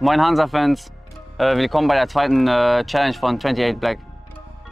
Moin Hansa-Fans, äh, willkommen bei der zweiten äh, Challenge von 28 Black.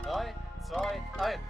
3, 2, 1.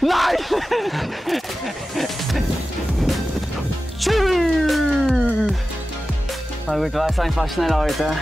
Nein! Tschüss! Na gut, war es einfach schneller heute.